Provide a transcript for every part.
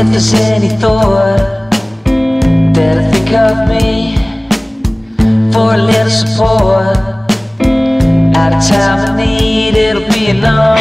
If there's any thought that I think of me For a little support. At a time I need, it'll be enough.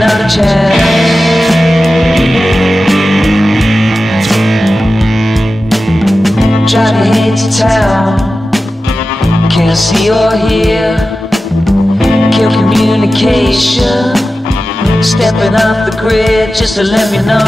Not a chance. Driving to to town. Can't see or hear. Kill communication Stepping off the grid just to let me know.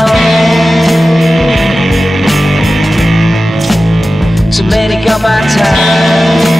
Too many got my time.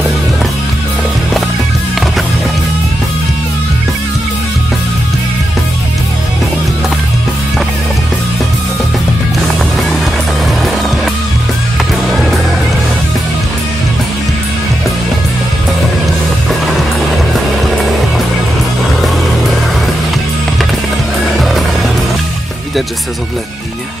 Widać, że sezon letni, nie?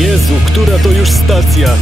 Jezu, która to już stacja?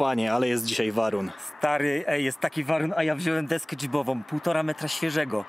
Panie, ale jest dzisiaj warun. Stary, ej, jest taki warun, a ja wziąłem deskę dżibową, półtora metra świeżego.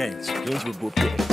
Pięć, bo było pięć.